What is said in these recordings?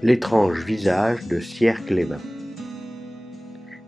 L'étrange visage de Sierre-les-Bains.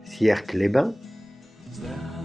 Sierre-les-Bains,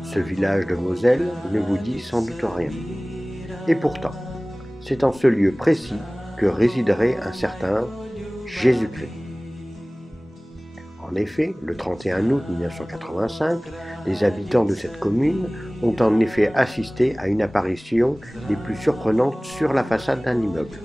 ce village de Moselle, ne vous dit sans doute rien. Et pourtant, c'est en ce lieu précis que résiderait un certain Jésus-Christ. En effet, le 31 août 1985, les habitants de cette commune ont en effet assisté à une apparition des plus surprenantes sur la façade d'un immeuble,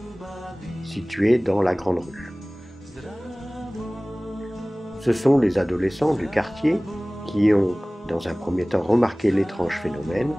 situé dans la Grande Rue. Ce sont les adolescents du quartier qui ont, dans un premier temps, remarqué l'étrange phénomène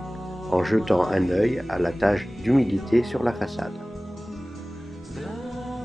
en jetant un œil à la tache d'humidité sur la façade.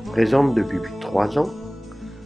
Présente depuis trois ans,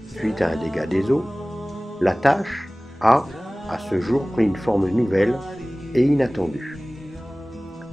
suite à un dégât des eaux, la tâche a, à ce jour, pris une forme nouvelle et inattendue.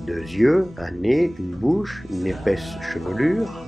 Deux yeux, un nez, une bouche, une épaisse chevelure,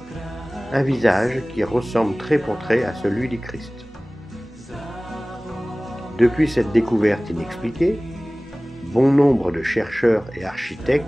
un visage qui ressemble très pour trait à celui du Christ. Depuis cette découverte inexpliquée, bon nombre de chercheurs et architectes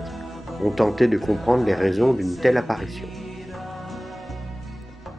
ont tenté de comprendre les raisons d'une telle apparition.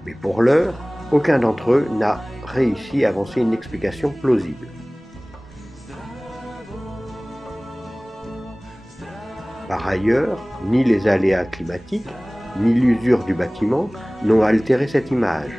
Mais pour l'heure, aucun d'entre eux n'a réussi à avancer une explication plausible. Par ailleurs, ni les aléas climatiques, ni l'usure du bâtiment n'ont altéré cette image,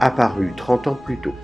apparue 30 ans plus tôt.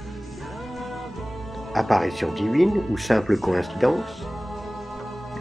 Apparition divine ou simple coïncidence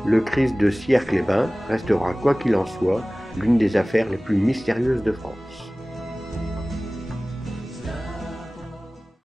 Le Christ de Sierre-les-Bains restera, quoi qu'il en soit, l'une des affaires les plus mystérieuses de France.